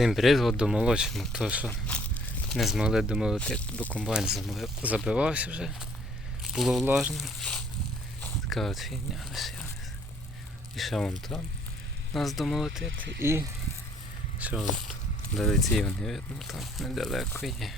Всім привіт, от домолочимо, то що не змогли домолотити, бо комбайн забивався вже, було влажно. Така от фігня лишилась. І ще вон там нас домолотити і що от далеці не видно, там недалеко є.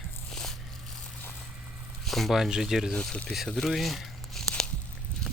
Комбайн GDR 952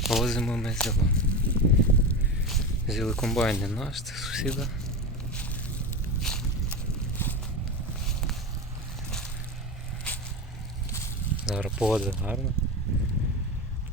а возимо ми зело. Взяли комбайн не наш, це сусіда. Зараз погода гарна.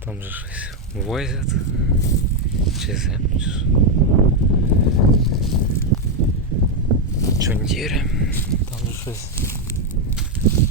Там же щось возять. Чи землю, що. Там же щось.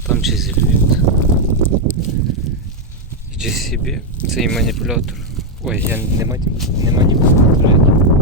Там чи зільють. І собі цей маніпулятор. Ой, я не, мані... не маніпулятор.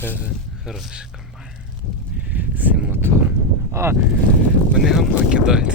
Це вже хороший комбайн. З цим. А, вони гамно кидають.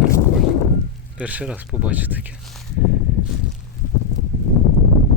Прикольно. Перший раз побачив таке.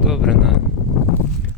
Добре, на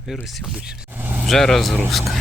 вирості включимося. Вже розгрузка.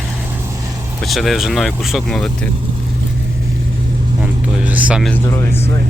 Почали вже новий кусок молотити. Вон той же самий здоровий сой.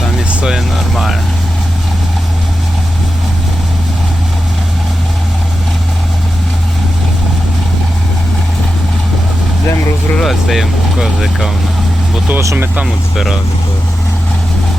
Там і соя нормально. Йдемо розгружати, здаємо показує яка вона. Бо того, що ми там от збирали, то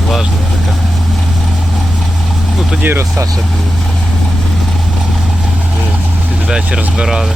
важна така. Ну тоді роса ще була. Під вечір збирали.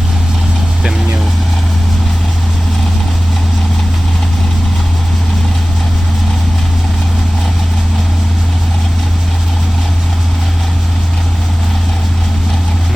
Темніло.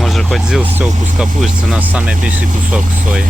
Може хоч зіл з цього куска пусть, це у нас найбільший кусок сої.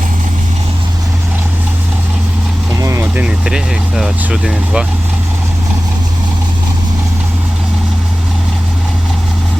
1,3 гектара чи 1,2.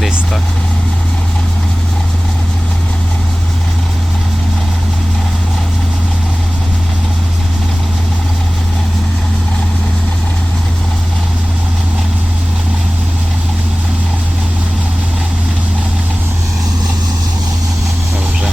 Десь так. О, вже.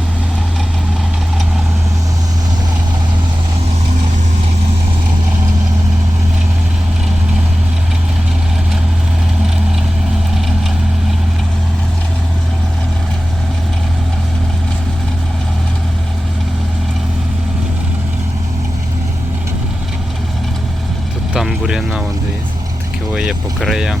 Тут там буряна вон дивіться. Таке є по краям.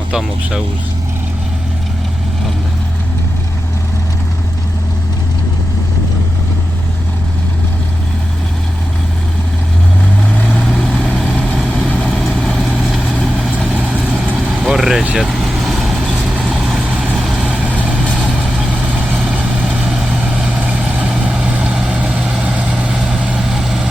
А там взагалі ужас.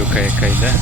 Пилюка яка йде.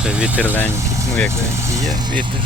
Ще вітер ленький. Ну як є вітер.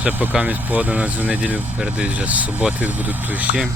Ще поки місь погода на цю неділю передають, вже з суботи будуть дощі.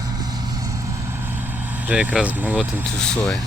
Вже якраз молотим цю сою.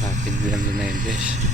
Так, підійдемо до неї ближче.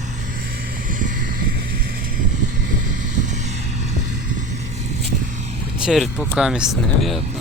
Потерь поки місць не видно.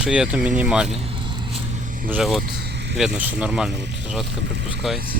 Якщо є, то мінімальні. Вже от видно, що нормально от жатка припускається.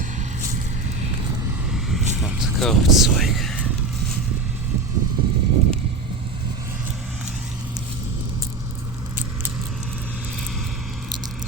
От така от сойка.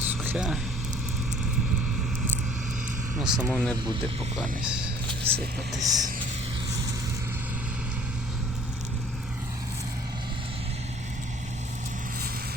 Сухе. Ну само не буде поки не сипатись.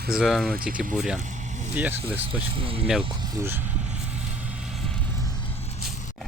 Зелено тільки бур'ян. Є сюди сточку, ну мелко дуже.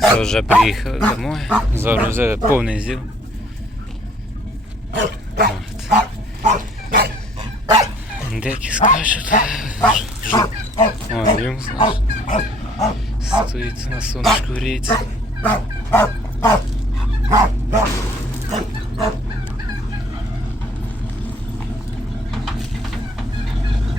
Це вже приїхали домой. Зараз вже повний зіл. От. Деякі скажуть, що О, їм знаєш. Стоїть на сонечку гріється.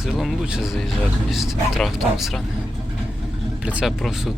О, цілом лучше заїжджати, ніж з цим трактором сраним. Прицеп просто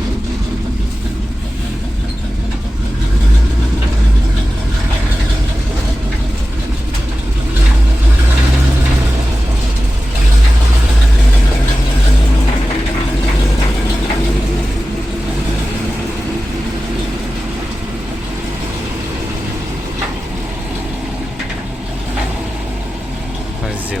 вдові.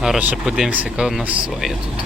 Зараз ще подивимося, яка у нас своя тут.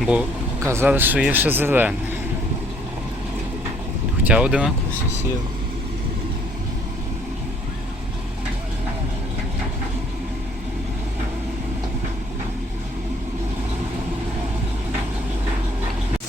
Бо казали, що є ще зелене. Хоча одинаково сусів.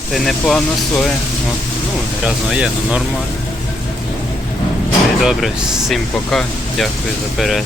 Це непогано своє. Ну, ну, грязно є, ну нормально. І добре, всім пока. Дякую за перегляд.